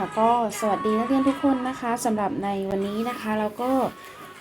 ค่ะก็สวัสดีนักเรียนทุกคนนะคะสำหรับในวันนี้นะคะเราก็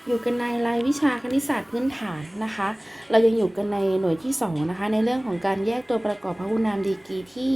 อยู่กันในรายวิชาคณิตศาสตร์พื้นฐานนะคะ เรายังอยู่กันในหน่วยที่ 2 นะคะ ในเรื่องของการแยกตัวประกอบพหุนามดีกรีที่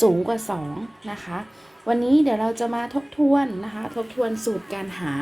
สูงกว่า 2 นะคะ วันนี้เดี๋ยวเราจะมาทบทวนนะคะ ทบทวนสูตรการหา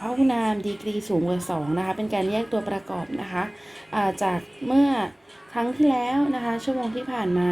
พหุนามดีกรีสูงกว่า 2 นะคะ เป็นการแยกตัวประกอบนะคะอ่าจากเมื่อครั้งที่แล้วนะคะ ชั่วโมงที่ผ่านมา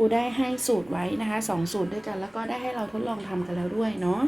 รูได้ให้สูตรไว้นะคะสองสูตรด้วยกัน แล้วก็ได้ให้เราทดลองทำกันแล้วด้วยเนาะ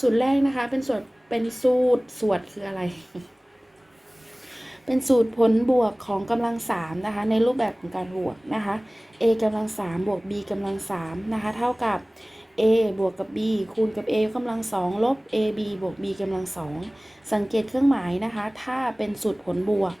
สูตรแรกนะคะ เป็นสูตรเป็นสูตรสวดคืออะไร เป็นสูตรผลบวกของกำลังสามนะคะ ในรูปแบบของการบวกนะคะ a กำลังสามบวก b กำลังสามนะคะเท่ากับ a บวกกับ b คูณกับ a กกำลังสองลบ ab บวก b กำลังสองสังเกตเครื่องหมายนะคะ ถ้าเป็นสูตรผลบวก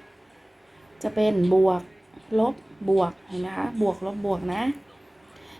จะเป็นบวกลบบวกเห็นไหมคะบวกลบบวกนะ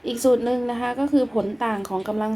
อีกสูตรหนึ่งนะคะก็คือผลต่างของกำลัง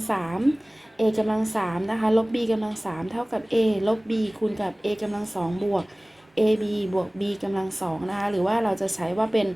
3 a กำลัง3นะคะลบ b กำลัง 3 เท่ากับ a ลบ b คูณกับ a กำลัง2บวก ab บวก b กำลัง2นะคะหรือว่าเราจะใช้ว่าเป็น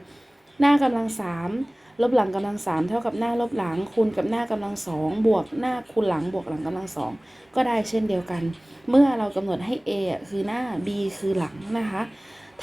หน้ากำลัง 3 ลบหลังกำลัง 3 เท่ากับหน้าลบหลังคูณกับหน้ากำลัง 2 บวกหน้าคูณหลังบวกหลังกำลัง 2 ก็ได้เช่นเดียวกัน เมื่อเรากำหนดให้ a คือหน้า b คือหลังนะคะ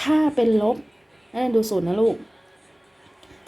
ถ้าเป็นลบนั่นดูสูตรนะลูก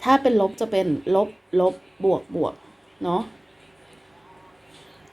ถ้าเป็นลบจะเป็นลบลบบวกบวกเนาะ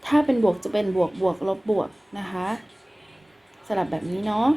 ถ้าเป็นบวกจะเป็นบวกบวกลบบวกนะคะ สลับแบบนี้เนาะ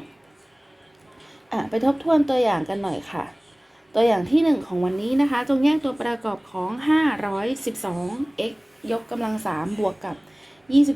อะไปทบทวนตัวอย่างกันหน่อยค่ะ ตัวอย่างที่ 1 ของวันนี้นะคะ จงแยกตัวประกอบของ 512 x ยกกำลัง 3 บวกกับ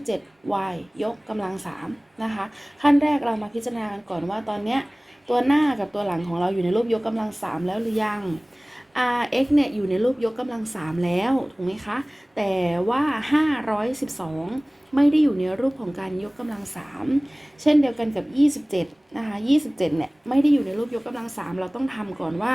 27 y ยกกำลัง3นะคะ ขั้นแรกเรามาพิจารณากันก่อนว่าตอนเนี้ยตัวหน้ากับตัวหลังของเราอยู่ในรูปยกกำลัง 3 แล้วหรือยัง rx เนี่ยอยู่ในรูปยกกำลัง 3 แล้วถูกไหมคะ แต่ว่า 512 ไม่ได้อยู่ในรูปของการยกกำลัง 3 เช่นเดียวกันกับ 27 นะคะ 27 เนี่ยไม่ได้อยู่ในรูปยกกำลัง 3 เราต้องทำก่อนว่า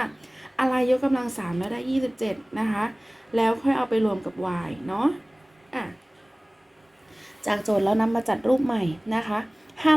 อะไรยกกำลัง 3 แล้วได้ 27 นะคะ แล้วค่อยเอาไปรวมกับ y เนาะอะจากโจทย์แล้วนำมาจัดรูปใหม่นะคะ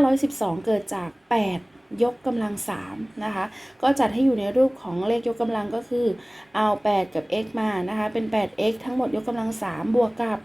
512 เกิดจาก 8 ยกกำลัง3นะคะ ก็จัดให้อยู่ในรูปของเลขยกกำลังก็คือ เอา 8 กับ x มานะคะ เป็น 8x ทั้งหมดยกกำลัง 3 บวกกับ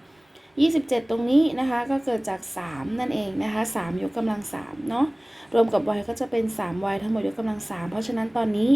27 ตรงนี้นะคะ ก็เกิดจาก 3 นั่นเองนะคะ 3 ยกกำลัง3เนาะ รวมกับ y ก็จะเป็น 3y ทั้งหมดยกกำลัง 3 เพราะฉะนั้นตอนนี้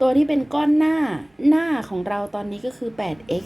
ตัวที่เป็นก้อนหน้าหน้าของเราตอนนี้ก็คือ 8x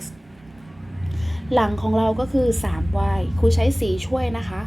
หลังของเราก็คือ 3y ครูใช้สีช่วยนะคะ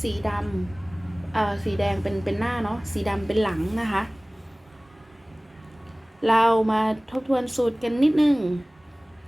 สีดำ สีแดงเป็นเป็นหน้าเนาะสีดำเป็นหลังนะคะ เรามาทบทวนสูตรกันนิดนึง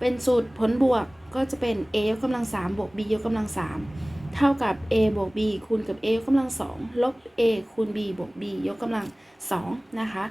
เป็นสูตรผลบวกก็จะเป็น a ยกกำลัง3บวก b ยกกำลัง3เท่ากับ a บวก b คูณกับ a ยกกำลัง2ลบ a คูณ b บวก b ยกกำลัง2นะคะ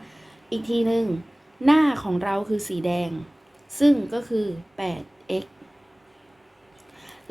อีกทีหนึ่งหน้าของเราคือสีแดง ซึ่งก็คือ 8x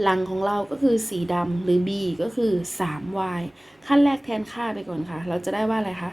หลังของเราก็คือสีดำหรือ b ก็คือ 3y ขั้นแรกแทนค่าไปก่อนค่ะ เราจะได้ว่าอะไรคะ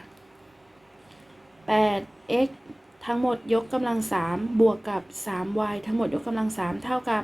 8x ทั้งหมดยกกำลัง 3 บวกกับ 3y ทั้งหมดยกกำลัง 3 เท่ากับ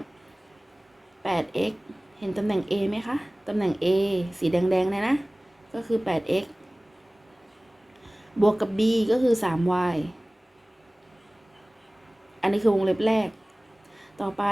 8x เห็นตำแหน่ง a ไหมคะ ตำแหน่ง a สีแดงๆเลยนะ ก็คือ 8x บวกกับ b ก็คือ 3y อันนี้คือวงเล็บแรก ต่อไป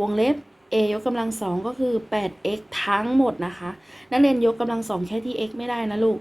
วงเล็บ a ยกกำลังสองก็คือ 8x ทั้งหมดนะคะ นักเรียนยกกำลังสองแค่ที่ x ไม่ได้นะลูก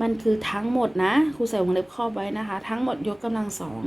มันคือทั้งหมดนะครูใส่วงเล็บครอบไว้นะคะ ทั้งหมดยกกำลังสอง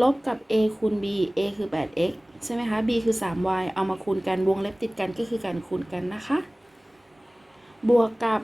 ลบกับ a คูณ b a คือ 8x ใช่ไหมคะ b คือ 3y เอามาคูณกันวงเล็บติดกันก็คือการคูณกันนะคะ บวกกับ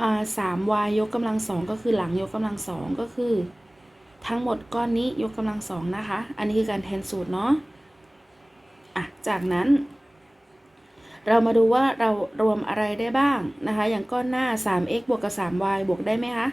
อ่า 3y ยกกำลังสองก็คือหลังยกกำลังสองก็คือ ทั้งหมดก้อนนี้ยกกำลังสองนะคะ อันนี้คือการแทนสูตรเนาะ อะจากนั้น เรามาดูว่าเรารวมอะไรได้บ้างนะคะ อย่างก้อนหน้า 3x บวกกับ 3y บวกได้ไหมคะ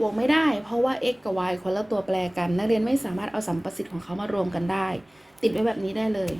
บวกไม่ได้ เพราะว่า x กับ y คนละตัวแปรกัน นักเรียนไม่สามารถเอาสัมประสิทธิ์ของเขามารวมกันได้ ติดไว้แบบนี้ได้เลย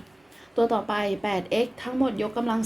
ตัวต่อไป 8x ทั้งหมดยกกำลัง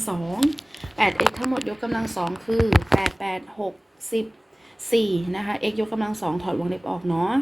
2 8x ทั้งหมดยกกำลัง 2 คือ 8 8 6 10 4 นะคะ x ยกกำลัง 2 ถอดวงเล็บออกเนาะ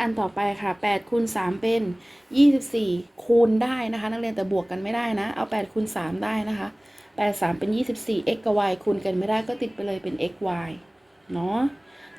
อันต่อไปค่ะ8คูณ3เป็น 24 คูณได้นะคะ นักเรียนแต่บวกกันไม่ได้นะ เอา8คูณ3ได้นะคะ8 3 เป็น 24 x กับ y คูณกันไม่ได้ก็ติดไปเลยเป็น x y เนาะ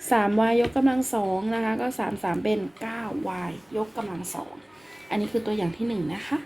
3y ยกกำลัง2นะคะ ก็ 3 3 เป็น 9y ยกกำลัง 2 อันนี้คือตัวอย่างที่ 1 นะคะ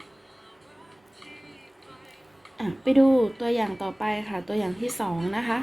อะไปดูตัวอย่างต่อไปค่ะ ตัวอย่างที่สองนะคะ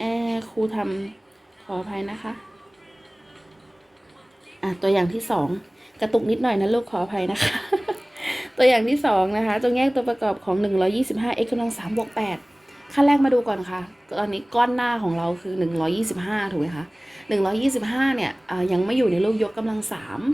แอร์ครูทำขออภัยนะคะ อะตัวอย่างที่สองกระตุกนิดหน่อยนะลูกขออภัยนะคะ ตัวอย่างที่สองนะคะจงแยกตัวประกอบของ 125 x กำลัง3บวก8ขั้นแรกมาดูก่อนค่ะ ตอนนี้ก้อนหน้าของเราคือ 125 ถูกไหมคะ125 เนี่ยอ่ายังไม่อยู่ในรูปยกกำลัง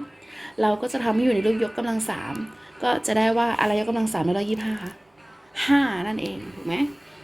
3 เราก็จะทำให้อยู่ในรูปยกกำลัง 3 ก็จะได้ว่าอะไรยกกำลัง3ร้อยยี่ห้าคะ5นั่นเองถูกไหม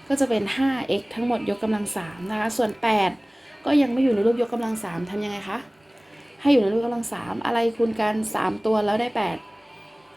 ก็จะเป็น 5x ทั้งหมดยกกำลัง3นะคะ ส่วน 8 ก็ยังไม่อยู่ในรูปยกกำลัง3ทำยังไงคะ ให้อยู่ในรูปกำลัง 3 อะไรคูณกัน 3 ตัวแล้วได้ 8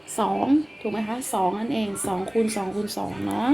2 ถูกไหมคะ 2 นั่นเอง 2 คูณ 2 คูณ 2 เนาะ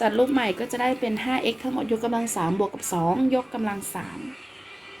จัดรูปใหม่ก็จะได้เป็น 5x ทั้งหมดยกกำลัง 3 บวกกับ 2 ยกกำลัง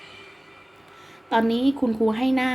3 ตอนนี้คุณครูให้หน้า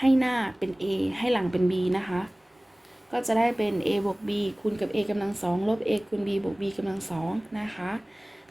ให้หน้าเป็น a ให้หลังเป็น b นะคะ ก็จะได้เป็น a บวก b คูณกับ a กำลัง2ลบ a คูณ b บวก b กำลัง2นะคะ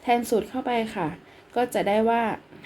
แทนสูตรเข้าไปค่ะ ก็จะได้ว่า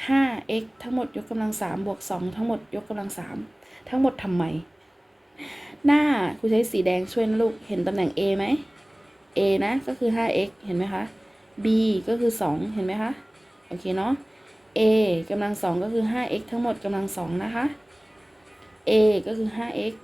5x ทั้งหมดยกกำลัง3บวก 2 ทั้งหมดยกกำลัง3ทั้งหมดทำไม หน้าครูใช้สีแดงช่วยนะลูก เห็นตำแหน่ง a ไหม a นะก็คือ 5x เห็นไหมคะ b ก็คือ 2 เห็นไหมคะ โอเคเนาะ a กำลัง2ก็คือ 5x ทั้งหมดกำลัง2นะคะ a ก็คือ 5x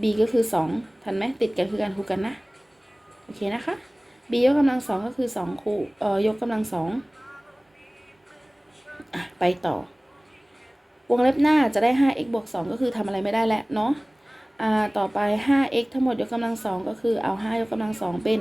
b ก็คือ 2 ทันไหมติดกันคือการคูกันนะ โอเคนะคะ b ยกกำลัง2ก็คือ2คูเอ่อยกกำลัง2อะไปต่อ วงเล็บหน้าจะได้ 5x บวก 2 ก็คือทำอะไรไม่ได้แล้วเนาะอ่าต่อไป 5x ทั้งหมดยกกำลัง2ก็คือเอา 5 ยกกำลัง2เป็น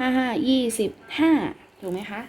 5 5 25 ถูกไหมคะ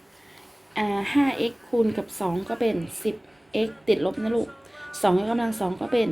อ่า 5x คูณกับ 2 ก็เป็น 10x ติดลบนะลูก2ยกกำลัง2ก็เป็น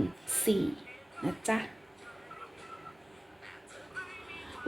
4 นะจ๊ะ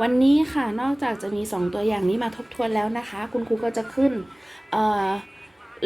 วันนี้ค่ะนอกจากจะมี 2 ตัวอย่างนี้มาทบทวนแล้วนะคะ คุณครูก็จะขึ้น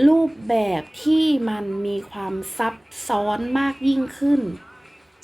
รูปแบบที่มันมีความซับซ้อนมากยิ่งขึ้น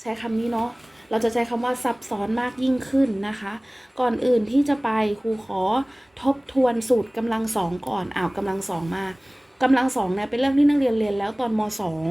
ใช้คำนี้เนาะเราจะใช้คำว่าซับซ้อนมากยิ่งขึ้นนะคะ ก่อนอื่นที่จะไปครูขอทบทวนสูตรกำลังสองก่อนอ้าวกำลังสองมากำลังสองเนี่ยเป็นเรื่องที่นักเรียนเรียนแล้วตอนมสอง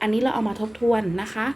อันนี้เราเอามาทบทวนนะคะ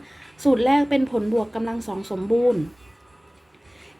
สูตรแรกเป็นผลบวกกำลังสองสมบูรณ์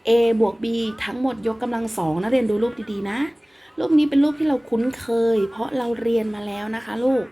a บวก b ทั้งหมดยกกำลังสองนักเรียนดูรูปดีๆนะ รูปนี้เป็นรูปที่เราคุ้นเคย เพราะเราเรียนมาแล้วนะคะลูก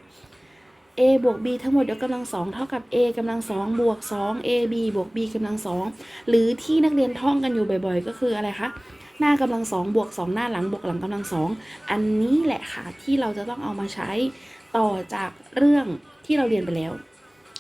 a บวก b ทั้งหมดยกกำลังสองเท่ากับ a กำลังสองบวกสอง ab บวก b กำลังสองหรือที่นักเรียนท่องกันอยู่บ่อย ๆ ก็คืออะไรคะหน้ากำลังสองบวกสองหน้าหลังบวกหลังกำลังสองอันนี้แหละค่ะที่เราจะต้องเอามาใช้ต่อจากเรื่องที่เราเรียนไปแล้ว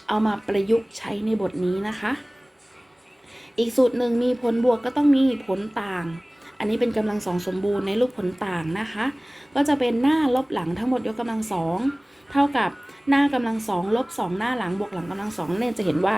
เอามาประยุกต์ใช้ในบทนี้นะคะ อีกสูตรหนึ่งมีผลบวกก็ต้องมีผลต่าง อันนี้เป็นกำลังสองสมบูรณ์ในรูปผลต่างนะคะ ก็จะเป็นหน้าลบหลังทั้งหมดยกกำลังสองเท่ากับหน้ากำลังสองลบสองหน้าหลังบวกหลังกำลังสองเนี่ยจะเห็นว่า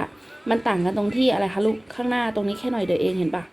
มันต่างกันตรงที่อะไรคะลูกข้างหน้าตรงนี้แค่หน่อยเดียวเองเห็นปะ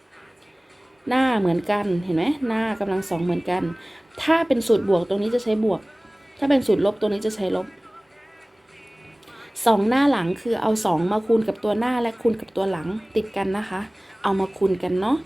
หน้าเหมือนกันเห็นไหมหน้ากำลังสองเหมือนกัน ถ้าเป็นสูตรบวกตรงนี้จะใช้บวก ถ้าเป็นสูตรลบตรงนี้จะใช้ลบ สองหน้าหลังคือเอาสองมาคูณกับตัวหน้าและคูณกับตัวหลังติดกันนะคะ เอามาคูณกันเนาะ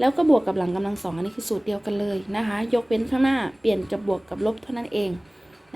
แล้วก็บวกกับหลังกำลังสองอันนี้คือสูตรเดียวกันเลยนะคะ ยกเว้นข้างหน้าเปลี่ยนกับบวกกับลบเท่านั้นเอง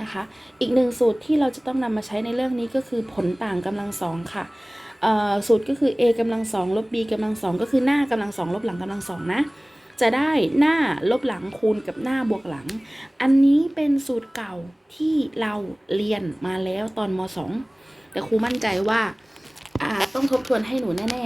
นะคะ อีกหนึ่งสูตรที่เราจะต้องนำมาใช้ในเรื่องนี้ก็คือผลต่างกำลังสองค่ะสูตรก็คือ a กำลังสองลบ b กำลังสองก็คือหน้ากำลังสองลบหลังกำลังสองนะจะได้หน้าลบหลังคูณกับหน้าบวกหลัง อันนี้เป็นสูตรเก่าที่เราเรียนมาแล้วตอนมสอง แต่ครูมั่นใจว่า อ่า ต้องทบทวนให้หนูแน่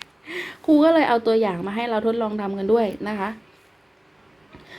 ๆ ครูก็เลยเอาตัวอย่างมาให้เราทดลองทำกันด้วยนะคะ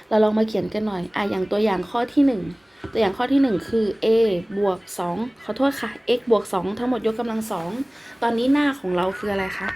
เราลองมาเขียนกันหน่อย อะอย่างตัวอย่างข้อที่หนึ่งตัวอย่างข้อที่หนึ่งคือ a บวกสองขอโทษค่ะ x บวกสองทั้งหมดยกกำลังสองตอนนี้หน้าของเราคืออะไรคะ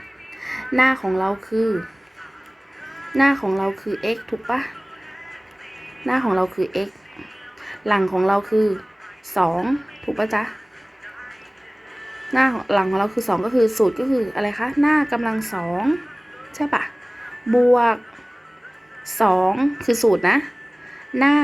หน้าของเราคือ หน้าของเราคือ x ถูกปะ หน้าของเราคือ x หลังของเราคือสองถูกปะจ๊ะ หน้าหลังของเราคือสองก็คือสูตรก็คืออะไรคะหน้ากำลังสองใช่ปะบวกสองคือสูตรนะ หน้า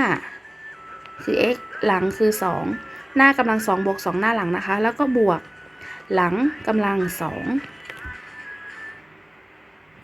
คือ x หลังคือสองหน้ากำลังสองบวกสองหน้าหลังนะคะ แล้วก็บวกหลังกำลังสอง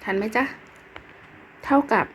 ทันไหมจ๊ะ เท่ากับ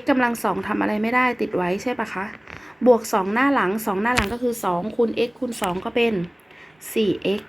x กำลังสองทำอะไรไม่ได้ติดไว้ใช่ปะคะ บวกสองหน้าหลังสองหน้าหลังก็คือสองคูณ x คูณสองก็เป็น 4x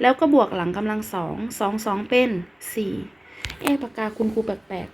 แล้วก็บวกหลังกำลังสองสองสองเป็นสี่เอ๊ปากกาคุณครูแปลก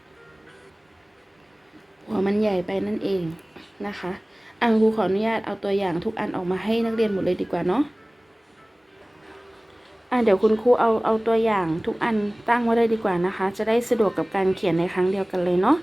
ๆหัวมันใหญ่ไปนั่นเองนะคะอังครูขออนุญาตเอาตัวอย่างทุกอันออกมาให้นักเรียนหมดเลยดีกว่าเนาะอะเดี๋ยวคุณครูเอาเอาตัวอย่างทุกอันตั้งไว้เลยดีกว่านะคะ จะได้สะดวกกับการเขียนในครั้งเดียวกันเลยเนาะ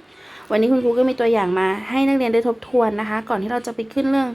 วันนี้คุณครูก็มีตัวอย่างมาให้นักเรียนได้ทบทวนนะคะ ก่อนที่เราจะไปขึ้นเรื่อง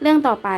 เรื่องต่อไป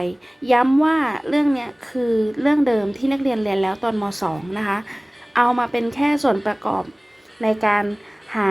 ย้ำว่าเรื่องเนี้ยคือเรื่องเดิมที่นักเรียนเรียนแล้วตอนม .2 นะคะ เอามาเป็นแค่ส่วนประกอบในการหา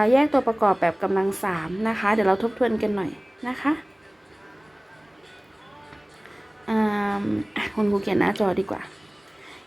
าแยกตัวประกอบแบบกำลังสามนะคะ เดี๋ยวเราทบทวนกันหน่อยนะคะคุณครูเขียนหน้าจอดีกว่า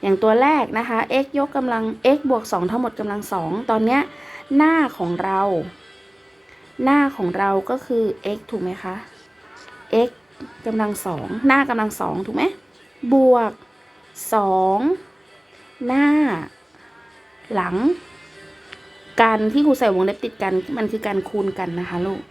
อย่างตัวแรกนะคะ x ยกกำลัง x บวก 2 ทั้งหมดกำลังสองตอนเนี้ยหน้าของเรา หน้าของเราก็คือ x ถูกไหมคะ x กำลังสองหน้ากำลังสองถูกไหมบวกสองหน้า หลังการที่ครูใส่วงเล็บติดกัน มันคือการคูณกันนะคะลูก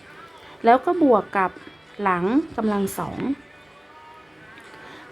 แล้วก็บวกกับหลังกำลังสอง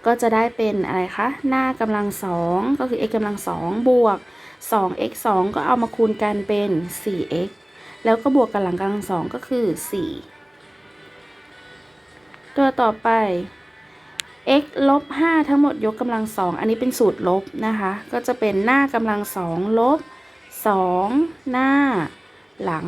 ก็จะได้เป็นอะไรคะหน้ากำลังสองก็คือ x กำลังสองบวก 2x 2 ก็เอามาคูณกันเป็น 4x แล้วก็บวกกับหลังกำลังสองก็คือ 4 ตัวต่อไป x ลบ5ทั้งหมดยกกำลังสองอันนี้เป็นสูตรลบนะคะ ก็จะเป็นหน้ากำลังสองลบ2หน้า หลัง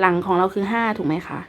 หลังของเราคือ 5 ถูกไหมคะ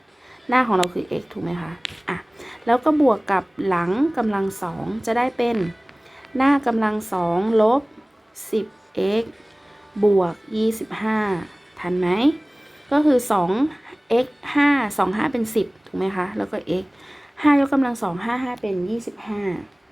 หน้าของเราคือ x ถูกไหมคะอะแล้วก็บวกกับหลังกำลังสองจะได้เป็น หน้ากำลังสองลบ 10x บวก 25 ทันไหม ก็คือ 2x 5 2 5 เป็น 10 ถูกไหมคะ แล้วก็ x 5ยกกำลังสอง5 5เป็น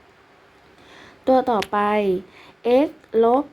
25ตัวต่อไป x ลบ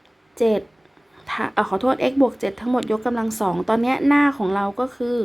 7ถ้าเอ่อขอโทษ x บวก7ทั้งหมดยกกำลังสองตอนนี้หน้าของเราก็คือ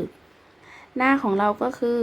หน้าของเราก็คือ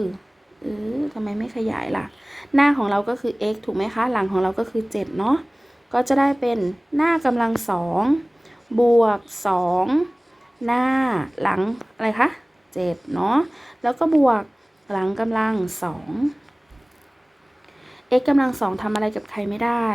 เออทำไมไม่ขยายล่ะ หน้าของเราก็คือ x ถูกไหมคะ หลังของเราก็คือ 7 เนาะ ก็จะได้เป็นหน้ากำลังสองบวกสองหน้าหลังอะไรคะเจ็ดเนาะ แล้วก็บวกหลังกำลังสอง x กำลังสองทำอะไรกับใครไม่ได้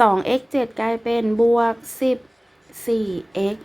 สอง x เจ็ดกลายเป็นบวกสิบสี่ x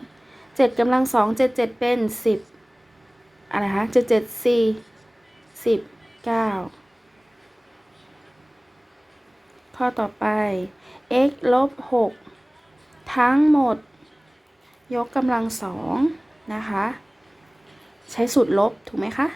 เจ็ดกำลังสองเจ็ดเจ็ดเป็นสิบอะไรคะเจ็ดเจ็ดสี่สิบเก้าข้อต่อไป x ลบ6ทั้งหมด ยกกำลังสองนะคะ ใช้สูตรลบถูกไหมคะ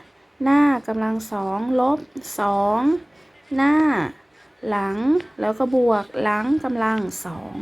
หน้ากำลังสองลบสองหน้า หลัง แล้วก็บวกหลังกำลังสอง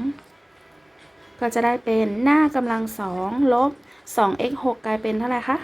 ก็จะได้เป็นหน้ากำลังสองลบ 2x 6กลายเป็นเท่าไหร่คะ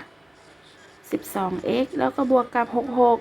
12x แล้วก็บวกกับ 66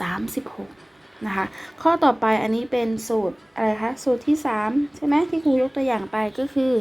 36 นะคะ ข้อต่อไปอันนี้เป็นสูตรอะไรคะ สูตรที่ 3 ใช่ไหมที่ครูยกตัวอย่างไปก็คือ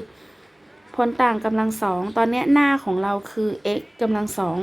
ผลต่างกำลังสอง ตอนนี้หน้าของเราคือ x กำลังสอง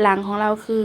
หลังของเราคือ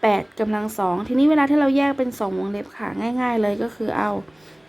8กำลังสองทีนี้เวลาที่เราแยกเป็น 2 วงเล็บค่ะ ง่าย ๆ เลยก็คือเอา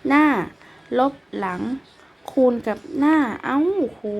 หน้า ลบหลัง คูณกับหน้า เอ้าครู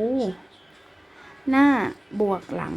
หน้าบวกหลัง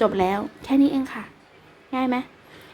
จบแล้ว แค่นี้เองค่ะ ง่ายไหม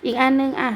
อีกอันนึงอะ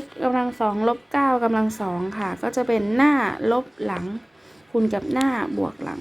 x กำลังสองลบเก้ากำลังสองค่ะ ก็จะเป็นหน้าลบหลัง คูณกับหน้าบวกหลัง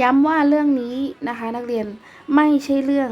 ย้ำว่าเรื่องนี้นะคะ นักเรียนไม่ใช่เรื่อง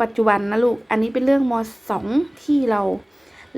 ปัจจุบันนะลูก อันนี้เป็นเรื่องม .2 ที่เรา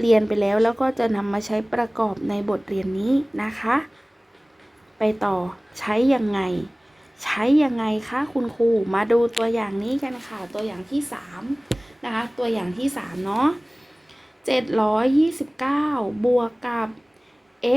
เรียนไปแล้ว แล้วก็จะนำมาใช้ประกอบในบทเรียนนี้นะคะ ไปต่อใช้ยังไง ใช้ยังไงคะคุณครูมาดูตัวอย่างนี้กันค่ะ ตัวอย่างที่3นะคะ ตัวอย่างที่3เนาะ729 บวกกับ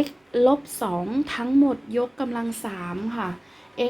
x ลบ2ทั้งหมดยกกำลัง3ค่ะ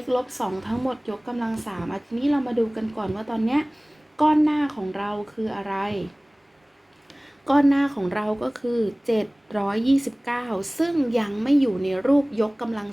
x ลบ2ทั้งหมดยกกำลัง3อะทีนี้เรามาดูกันก่อนว่าตอนเนี้ย ก้อนหน้าของเราคืออะไร ก้อนหน้าของเราก็คือ 729 ซึ่งยังไม่อยู่ในรูปยกกำลัง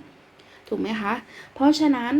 3ถูกไหมคะ เพราะฉะนั้น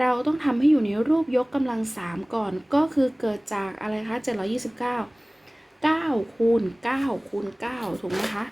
เราต้องทำให้อยู่ในรูปยกกำลัง3ก่อน ก็คือเกิดจากอะไรคะ 729 9คูณ9คูณ9ถูกไหมคะ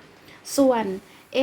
ส่วน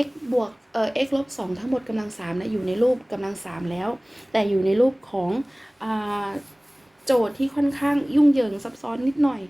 x บวกเอ่อ x ลบ2ทั้งหมดกำลัง3นะอยู่ในรูปกำลัง3แล้ว แต่อยู่ในรูปของอา โจทย์ที่ค่อนข้างยุ่งเหยิงซับซ้อนนิดหน่อย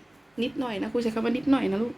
นิดหน่อยนะครูใช้คำว่านิดหน่อยนะลูก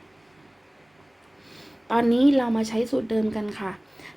ตอนนี้เรามาใช้สูตรเดิมกันค่ะ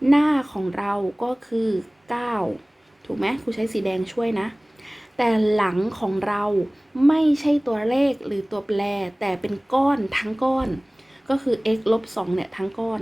หน้าของเราก็คือ 9 ถูกไหมครูใช้สีแดงช่วยนะ แต่หลังของเราไม่ใช่ตัวเลขหรือตัวแปร แต่เป็นก้อนทั้งก้อน ก็คือ x ลบ2เนี่ยทั้งก้อน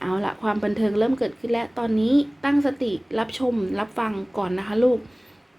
เอาละความบันเทิงเริ่มเกิดขึ้นแล้ว ตอนนี้ตั้งสติรับชมรับฟังก่อนนะคะลูก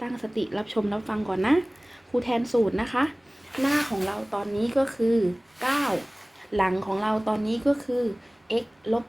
ตั้งสติรับชมรับฟังก่อนนะครูแทนสูตรนะคะ หน้าของเราตอนนี้ก็คือ 9 หลังของเราตอนนี้ก็คือ x ลบ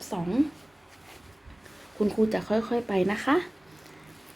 2คุณครูจะค่อยๆไปนะคะ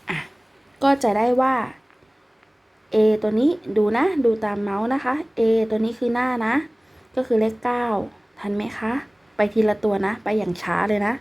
อะก็จะได้ว่า a ตัวนี้ดูนะ ดูตามเมาส์นะคะ a ตัวนี้คือหน้านะ ก็คือเลข 9 ทันไหมคะ ไปทีละตัวนะ ไปอย่างช้าเลยนะ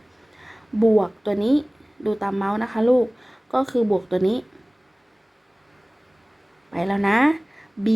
บวกตัวนี้ดูตามเมาส์นะคะลูกก็คือบวกตัวนี้ ไปแล้วนะ b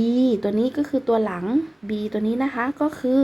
ตัวนี้ก็คือตัวหลัง b ตัวนี้นะคะก็คือ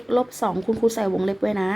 x ลบ2คุณครูใส่วงเล็บไว้นะ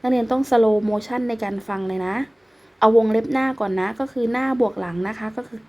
นักเรียนต้อง slow motion ในการฟังเลยนะ เอาวงเล็บหน้าก่อนนะ ก็คือหน้าบวกหลังนะคะ ก็คือ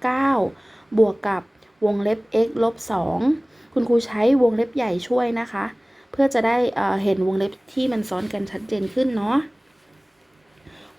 9 บวกกับวงเล็บ x ลบ2คุณครูใช้วงเล็บใหญ่ช่วยนะคะ เพื่อจะได้เเห็นวงเล็บที่มันซ้อนกันชัดเจนขึ้นเนาะ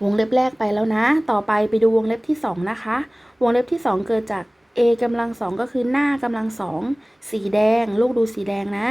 วงเล็บแรกไปแล้วนะ ต่อไปไปดูวงเล็บที่ 2 นะคะ วงเล็บที่ 2 เกิดจาก a กำลังสองก็คือหน้ากำลังสองสีแดง ลูกดูสีแดงนะ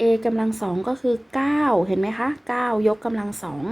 a กำลังสองก็คือ 9 เห็นไหมคะ 9 ยกกำลังสอง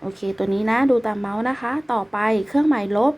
โอเค ตัวนี้นะดูตามเมาส์นะคะ ต่อไปเครื่องหมายลบ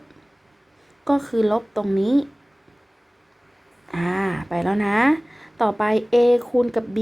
ก็คือลบตรงนี้ อ่า ไปแล้วนะ ต่อไป a คูณกับ b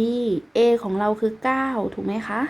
a ของเราคือ 9 ถูกไหมคะ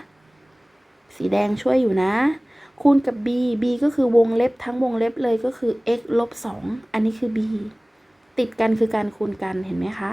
สีแดงช่วยอยู่นะ คูณกับ b b ก็คือวงเล็บทั้งวงเล็บเลยก็คือ x ลบ2อันนี้คือ b ติดกันคือการคูณกันเห็นไหมคะ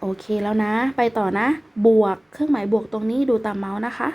โอเคแล้วนะ ไปต่อนะ บวกเครื่องหมายบวกตรงนี้ดูตามเมาส์นะคะ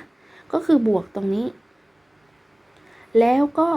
ก็คือบวกตรงนี้ แล้วก็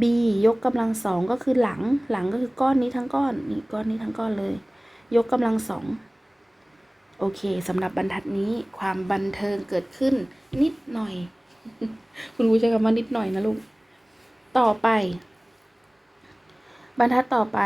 b ยกกำลังสองก็คือหลังหลังก็คือก้อนนี้ทั้งก้อนนี่ก้อนนี้ทั้งก้อนเลย ยกกำลังสองโอเคสำหรับบรรทัดนี้ความบันเทิงเกิดขึ้นนิดหน่อย คุณครูใช้คำว่านิดหน่อยนะลูก ต่อไป บรรทัดต่อไป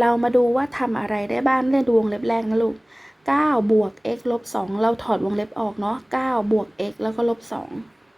เรามาดูว่าทำอะไรได้บ้างเล่นดวงเล็บแรกนะลูก9บวก x ลบ2เราถอดวงเล็บออกเนาะ9บวก x แล้วก็ลบ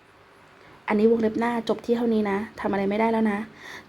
2อันนี้วงเล็บหน้าจบที่เท่านี้นะทำอะไรไม่ได้แล้วนะ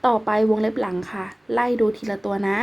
ต่อไปวงเล็บหลังค่ะ ไล่ดูทีละตัวนะ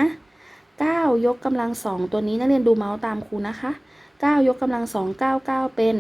9 ยกกำลังสองตัวนี้นักเรียนดูเมาส์ตามครูนะคะ 9 ยกกำลังสอง9 9 เป็น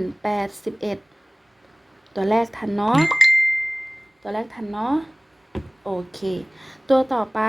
81 ตัวแรกทันเนาะ ตัวแรกทันเนาะ โอเค ตัวต่อไป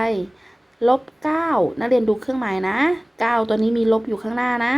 ลบ9นักเรียนดูเครื่องหมายนะ9ตัวนี้มีลบอยู่ข้างหน้านะ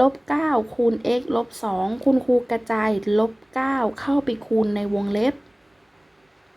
ลบ9คูณ x ลบ2คุณครูกระจาย ลบ9เข้าไปคูณในวงเล็บ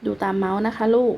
ดูตามเมาส์นะคะลูก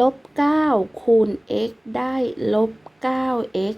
ลบ9คูณ x ได้ลบ 9x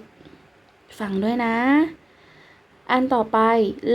ฟังด้วยนะ อันต่อไป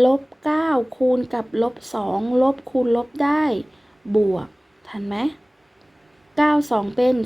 ลบ9คูณกับลบ2ลบคูณลบได้ บวก ทันไหม9 2 เป็น 18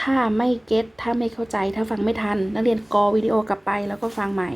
ถ้าไม่เก็ตถ้าไม่เข้าใจถ้าฟังไม่ทัน นักเรียนกอวิดีโอกลับไปแล้วก็ฟังใหม่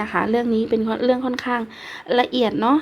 นะคะ เรื่องนี้เป็นเรื่องค่อนข้างละเอียดเนาะ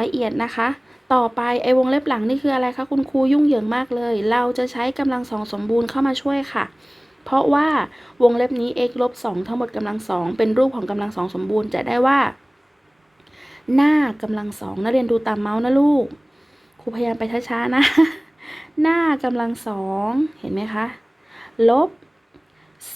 ละเอียดนะคะ ต่อไปไอ้วงเล็บหลังนี่คืออะไรคะคุณครูยุ่งเหยิงมากเลย เราจะใช้กำลังสองสมบูรณ์เข้ามาช่วยค่ะ เพราะว่าวงเล็บนี้ x ลบ2ทั้งหมดกำลังสองเป็นรูปของกำลังสองสมบูรณ์จะได้ว่า หน้ากำลังสองนักเรียนดูตามเมาส์นะลูกครูพยายามไปช้าๆนะ หน้ากำลังสองเห็นไหมคะ ลบ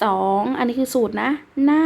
สองอันนี้คือสูตรนะ หน้า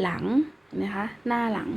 หลังเห็นไหมคะหน้าหลัง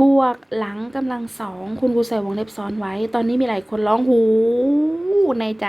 บวกหลังกำลังสองคุณครูใส่วงเล็บซ้อนไว้ ตอนนี้มีหลายคนร้องหูในใจ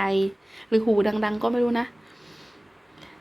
หรือหูดัง ๆ ก็ไม่รู้นะ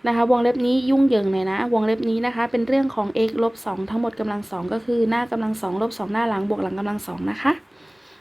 นะคะ วงเล็บนี้ยุ่งเหยิงหน่อยนะ วงเล็บนี้นะคะ เป็นเรื่องของ x ลบสองทั้งหมดกำลังสองก็คือหน้ากำลังสองลบสองหน้าหลังบวกหลังกำลังสองนะคะ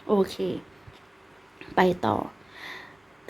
โอเค ไปต่อ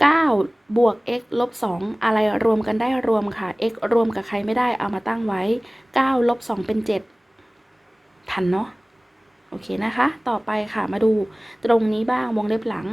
9บวก x ลบ2อะไรรวมกันได้รวมค่ะ x รวมกับใครไม่ได้เอามาตั้งไว้9ลบ2เป็น 7 ทันเนาะ อเคนะคะ ต่อไปค่ะมาดูตรงนี้บ้างวงเล็บหลัง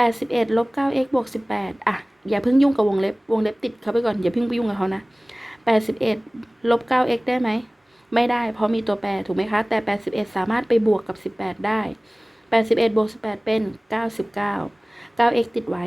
81ลบ 9x บวก 18 อะ อย่าเพิ่งยุ่งกับวงเล็บ วงเล็บติดเขาไปก่อน อย่าเพิ่งไปยุ่งกับเขานะ 81ลบ 9x ได้ไหม ไม่ได้ เพราะมีตัวแปรถูกไหมคะ แต่ 81 สามารถไปบวกกับ 18 ได้ 81บวก18 เป็น 99 9x ติดไว้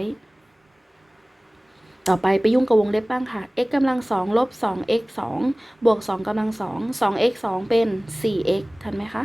ต่อไปไปยุ่งกับวงเล็บบ้างค่ะ x กำลังสองลบสอง x สองบวกสองกำลังสองสอง x สองเป็นสี่ x ทันไหมคะ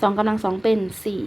สองกำลังสองเป็นสี่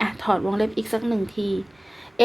อะถอดวงเล็บอีกสักหนึ่งที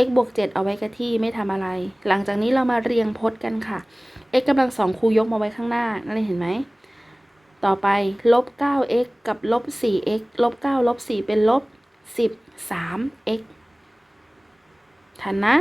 x บวกเจ็ดเอาไว้กับที่ไม่ทำอะไร หลังจากนี้เรามาเรียงพจน์กันค่ะ x กำลังสองครูยกมาไว้ข้างหน้า นั่นเห็นไหม ต่อไปลบ 9x กับลบ 4x ลบ 9 ลบ 4 เป็นลบ 13x ทันนะ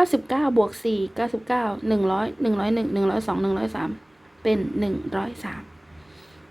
99 บวก 4 99 100 101 102 103 เป็น 103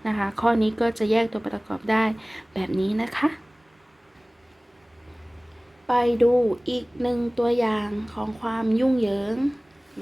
นะคะ ข้อนี้ก็จะแยกตัวประกอบได้แบบนี้นะคะ ไปดูอีกหนึ่งตัวอย่างของความยุ่งเหยิง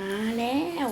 มาแล้ว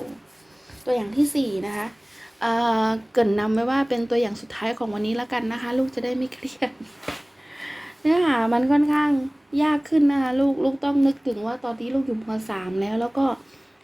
ตัวอย่างที่ 4 นะคะเอ่อเกรินนำไว้ว่าเป็นตัวอย่างสุดท้ายของวันนี้แล้วกันนะคะ ลูกจะได้ไม่เครียดเนื้อหามันค่อนข้างยากขึ้นนะคะลูกลูกต้องนึกถึงว่าตอนนี้ลูกอยู่มสามแล้ว แล้วก็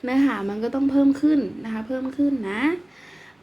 เนื้อหามันก็ต้องเพิ่มขึ้นนะคะ เพิ่มขึ้นนะ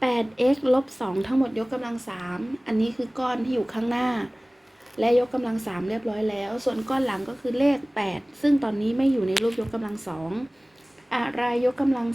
8x ลบ2ทั้งหมดยกกำลัง 3 อันนี้คือก้อนที่อยู่ข้างหน้า และยกกำลัง 3 เรียบร้อยแล้ว ส่วนก้อนหลังก็คือเลข 8 ซึ่งตอนนี้ไม่อยู่ในรูปยกกำลังสอะไรยกกำลัง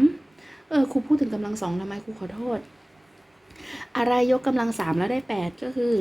3 เออครูพูดถึงกำลังสองทำไมครูขอโทษ อะไรยกกำลัง 3 แล้วได้ 8 ก็คือ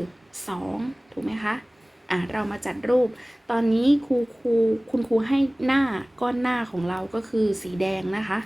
2 ถูกไหมคะอะเรามาจัดรูป ตอนนี้ครูครูคุณครูให้หน้าก้อนหน้าของเราก็คือสีแดงนะคะ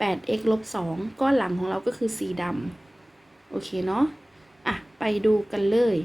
8x ลบ2ก้อนหลังของเราก็คือสีดำโอเคเนาะอะ ไปดูกันเลย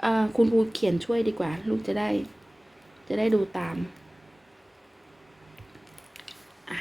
เอ่อคุณครูเขียนช่วยดีกว่า ลูกจะได้ จะได้ดูตามอะ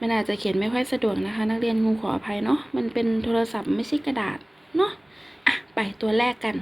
มันอาจจะเขียนไม่ค่อยสะดวกนะคะ นักเรียนครูขออภัยเนาะมันเป็นโทรศัพท์ไม่ใช่กระดาษเนาะอะ ไปตัวแรกกัน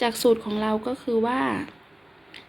จากสูตรของเราก็คือว่า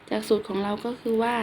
จากสูตรของเราก็คือว่า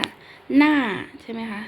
หน้าใช่ไหมคะ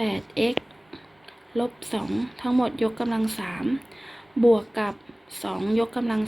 8x ลบ 2 ทั้งหมดยกกำลัง 3 บวกกับ 2 ยกกำลัง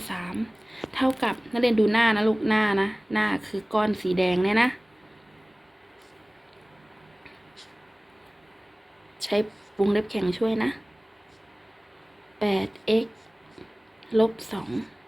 3 เท่ากับนักเรียนดูหน้านะลูกหน้านะ หน้าคือก้อนสีแดงเนี่ยนะ ใช้วงเล็บแข็งช่วยนะ 8x ลบ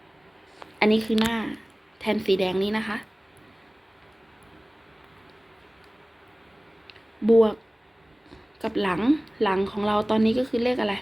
2 อันนี้คือหน้าแทนสีแดงนี้นะคะ บวก กับหลังหลังของเราตอนนี้ก็คือเลขอะไร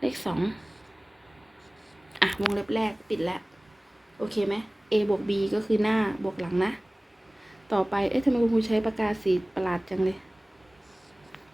เลขสองอะวงเล็บแรกปิดแล้ว โอเคไหม a บวก b ก็คือหน้าบวกหลังนะ ต่อไปเอ๊ะทำไมคุณครูใช้ปากกาสีประหลาดจังเลย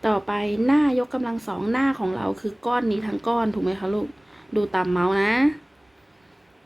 ต่อไปหน้ายกกำลังสองหน้าของเราคือก้อนนี้ทั้งก้อนถูกไหมคะลูก ดูตามเมาส์นะ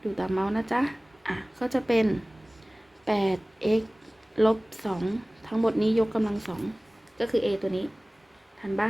ดูตามเมาส์นะจ๊ะอะก็จะเป็น 8x ลบ 2 ทั้งหมดนี้ยกกำลังสองก็คือ a ตัวนี้ ทันปะ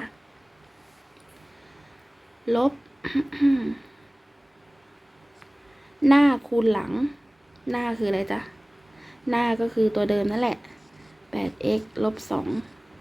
ลบ หน้าคูณหลัง หน้าคืออะไรจ๊ะ หน้าก็คือตัวเดิมนั่นแหละ 8x ลบ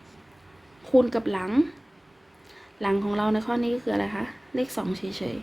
2 คูณกับหลัง หลังของเราในข้อนี้ก็คืออะไรคะ เลข 2 เฉย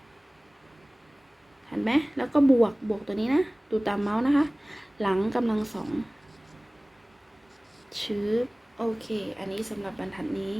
ๆเห็นไหม แล้วก็บวก บวกตัวนี้นะ ดูตามเมาส์นะคะ หลังกำลังสองชื้อ โอเค อันนี้สำหรับบรรทัดนี้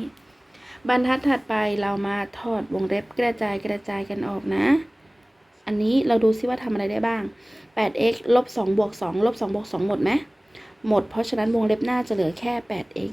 บรรทัดถัดไปเรามาถอดวงเล็บกระจายกระจายกันออกนะ อันนี้เราดูซิว่าทำอะไรได้บ้าง 8x ลบ2บวก2ลบ2บวก2หมดไหมหมด เพราะฉะนั้นวงเล็บหน้าจะเหลือแค่ 8x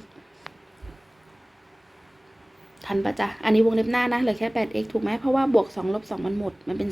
ทันปะจ๊ะ อันนี้วงเล็บหน้านะเหลือแค่ 8x ถูกไหมเพราะว่าบวก2ลบ2มันหมด มันเป็น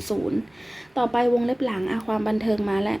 0 ต่อไปวงเล็บหลังอะความบันเทิงมาแล้ว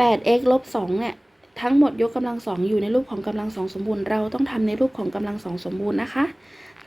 8x ลบ2เนี่ย ทั้งหมดยกกำลังสองอยู่ในรูปของกำลังสองสมบูรณ์ เราต้องทำในรูปของกำลังสองสมบูรณ์นะคะ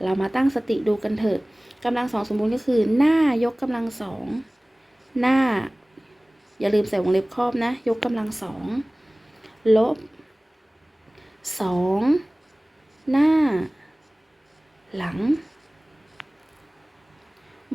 เรามาตั้งสติดูกันเถอะกำลังสองสมบูรณ์ก็คือหน้ายกกำลังสองหน้า อย่าลืมใส่วงเล็บครอบนะ ยกกำลังสองลบสองหน้า หลัง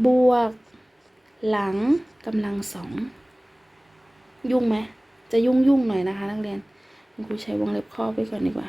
บวก หลังกำลังสอง ยุ่งไหม จะยุ่งยุ่งหน่อยนะคะ นักเรียน ครูใช้วงเล็บครอบไปก่อนดีกว่า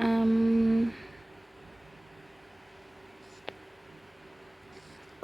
อืม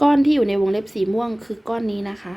ก้อนที่อยู่ในวงเล็บสีม่วงคือก้อนนี้นะคะ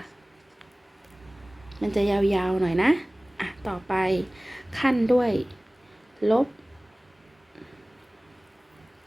มันจะยาวๆหน่อยนะ อะ ต่อไปขั้นด้วย ลบ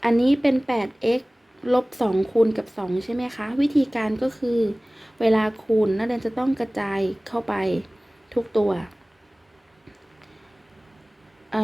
อันนี้เป็น 8x ลบ 2 คูณกับ 2 ใช่ไหมคะ วิธีการก็คือ เวลาคูณนักเรียนจะต้องกระจายเข้าไปทุกตัว อ่า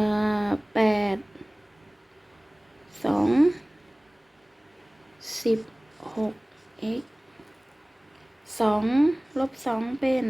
แปดสองสิบหก x สองลบสองเป็น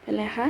เป็นอะไรคะ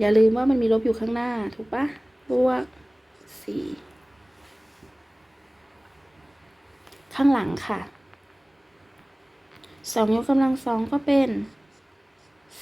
อย่าลืมว่ามันมีลบอยู่ข้างหน้า ถูกปะบวกสี่ข้างหลังค่ะสองยกกำลังสองก็เป็น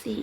สี่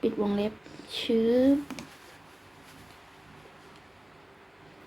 ปิดวงเล็บชืบ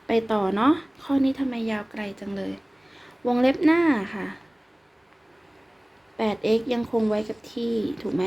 ไปต่อเนาะข้อนี้ทำไมยาวไกลจังเลย วงเล็บหน้าค่ะ 8x ยังคงไว้กับที่ถูกไหม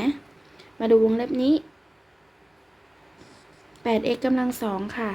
มาดูวงเล็บนี้ 8x กำลังสองค่ะ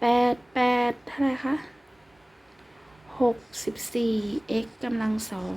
8 8เท่าไหร่คะ 64 x กำลังสอง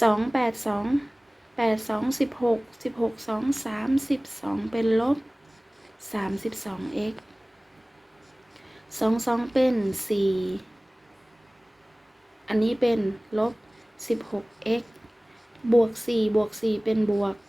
2 8 2 8 2 16 16 2 32เป็นลบ32 x 2 2เป็น4อันนี้เป็นลบ16 x บวก4บวก4เป็นบวก8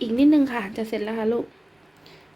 อีกนิดนึงค่ะ จะเสร็จแล้วค่ะลูก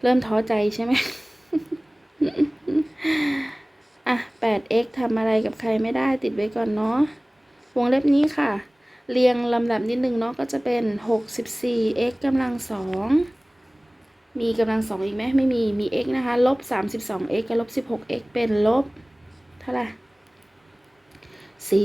เริ่มท้อใจใช่ไหม อะ 8x ทำอะไรกับใครไม่ได้ติดไว้ก่อนเนาะ วงเล็บนี้ค่ะ เรียงลำดับนิดนึงเนาะก็จะเป็น 64x กำลังสองมีกำลังสองอีกไหมไม่มี มี x นะคะลบ 32x กับลบ 16x เป็นลบ เท่าไหร่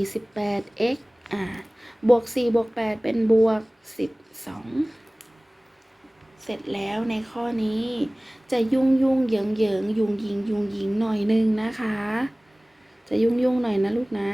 48x อ่า บวก 4 บวก 8 เป็นบวก 12 เสร็จแล้วในข้อนี้จะยุ่งยุ่งเหยิงเหยิงยุงยิงยุงยิงหน่อยนึงนะคะ จะยุ่งยุ่งหน่อยนะลูกนะ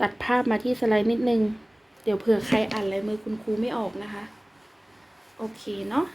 ตัดภาพมาที่สไลด์นิดนึง เดี๋ยวเผื่อใครอ่านลายมือคุณครูไม่ออกนะคะ โอเคเนาะ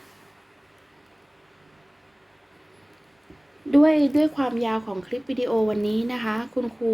ด้วยด้วยความยาวของคลิปวิดีโอวันนี้นะคะ คุณครู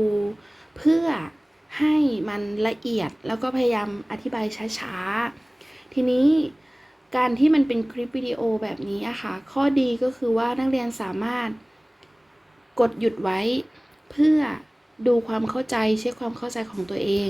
เพื่อให้มันละเอียดแล้วก็พยายามอธิบายช้าๆ ทีนี้การที่มันเป็นคลิปวิดีโอแบบนี้อะค่ะ ข้อดีก็คือว่านักเรียนสามารถ กดหยุดไว้เพื่อดูความเข้าใจเช็คความเข้าใจของตัวเอง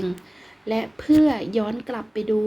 และเพื่อย้อนกลับไปดู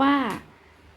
ว่า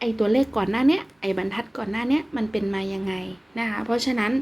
ไอตัวเลขก่อนหน้าเนี้ยไอบรรทัดก่อนหน้าเนี้ยมันเป็นมายังไงนะคะเพราะฉะนั้น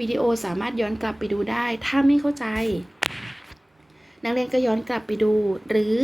วิดีโอสามารถย้อนกลับไปดูได้ ถ้าไม่เข้าใจ นักเรียนก็ย้อนกลับไปดู หรือ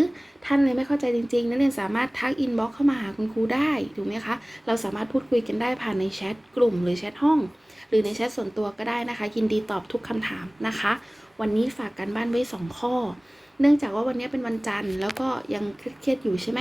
ท่านเลยไม่เข้าใจจริงๆ นักเรียนสามารถทักอินบ็อกเข้ามาหาคุณครูได้ถูกไหมคะเราสามารถพูดคุยกันได้ผ่านในแชทกลุ่มหรือแชทห้อง หรือในแชทส่วนตัวก็ได้นะคะ ยินดีตอบทุกคำถามนะคะ วันนี้ฝากกันบ้านไว้ 2 ข้อ เนื่องจากว่าวันนี้เป็นวันจันทร์แล้วก็ยังเครียดอยู่ใช่ไหม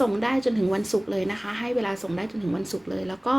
ส่งได้จนถึงวันศุกร์เลยนะคะ ให้เวลาส่งได้จนถึงวันศุกร์เลย แล้วก็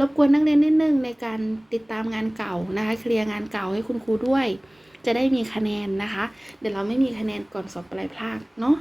รบกวนนักเรียนนิดนึงในการติดตามงานเก่านะคะ เคลียร์งานเก่าให้คุณครูด้วย จะได้มีคะแนนนะคะ เดี๋ยวเราไม่มีคะแนนก่อนสอบปลายภาคเนาะ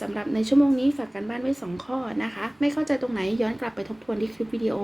สำหรับในชั่วโมงนี้ฝากกันบ้านไว้ 2 ข้อนะคะ ไม่เข้าใจตรงไหนย้อนกลับไปทบทวนที่คลิปวิดีโอ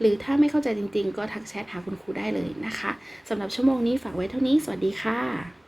หรือถ้าไม่เข้าใจจริง ๆ ก็ทักแชทหาคุณครูได้เลยนะคะสำหรับชั่วโมงนี้ฝากไว้เท่านี้ สวัสดีค่ะ